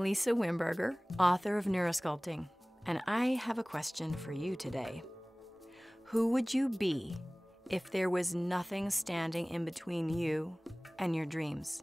Lisa Wimberger, author of Neurosculpting, and I have a question for you today. Who would you be if there was nothing standing in between you and your dreams?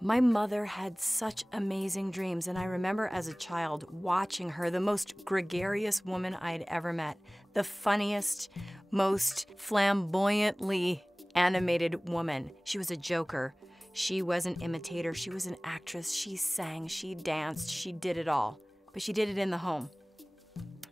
My mother had such amazing dreams, and I remember as a child watching her, the most gregarious woman I'd ever met, the funniest, most flamboyantly animated woman. She was a joker. She was an imitator. She was an actress. She sang. She danced. She did it all. But she did it in the home.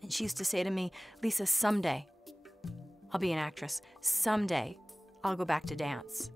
And she used to say to me, Lisa, someday I'll be an actress. Someday I'll go back to dance.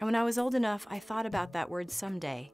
And when I was old enough, I thought about that word someday.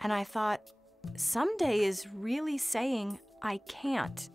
And I thought, someday is really saying I can't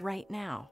right now.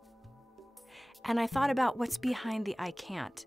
And I thought about what's behind the I can't.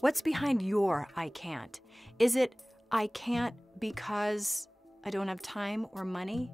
What's behind your I can't? Is it I can't because I don't have time or money?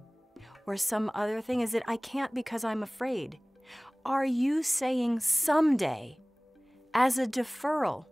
Or some other thing? Is it I can't because I'm afraid? Are you saying someday as a deferral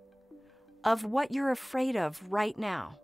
of what you're afraid of right now.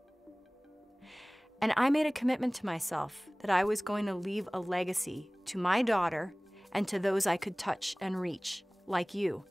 And I made a commitment to myself that I was going to leave a legacy to my daughter and to those I could touch and reach, like you.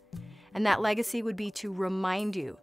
And that legacy would be to remind you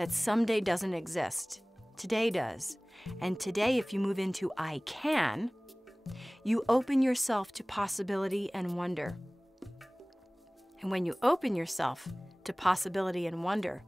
that someday doesn't exist, today does. And today, if you move into I can, you open yourself to possibility and wonder. And when you open yourself to possibility and wonder,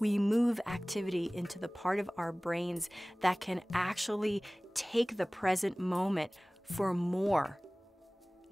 we move activity into the part of our brains that can actually take the present moment for more.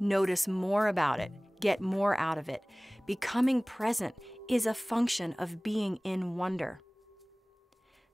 Notice more about it, get more out of it. Becoming present is a function of being in wonder.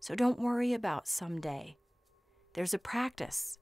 So don't worry about someday. There's a practice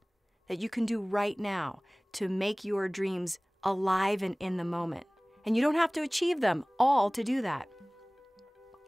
that you can do right now to make your dreams alive and in the moment. And you don't have to achieve them all to do that.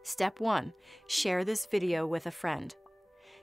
Step one share this video with a friend.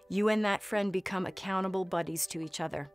You and that friend become accountable buddies to each other.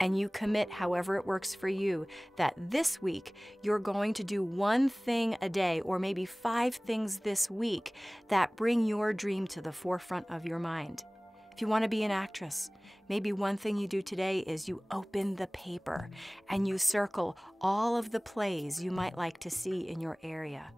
And you commit, however it works for you, that this week you're going to do one thing a day, or maybe five things this week that bring your dream to the forefront of your mind. If you want to be an actress, maybe one thing you do today is you open the paper and you circle all of the plays you might like to see in your area.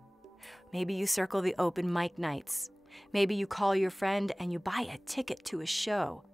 Maybe you circle the open mic nights. Maybe you call your friend and you buy a ticket to a show.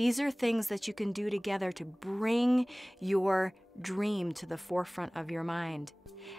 These are things that you can do together to bring your dream to the forefront of your mind.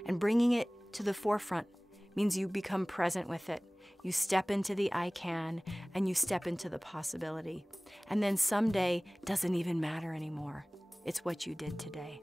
And bringing it to the forefront means you become present with it. You step into the I can and you step into the possibility. And then someday doesn't even matter anymore. It's what you did today.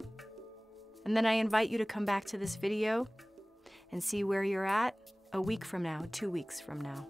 And then I invite you to come back to this video and see where you're at a week from now, two weeks from now.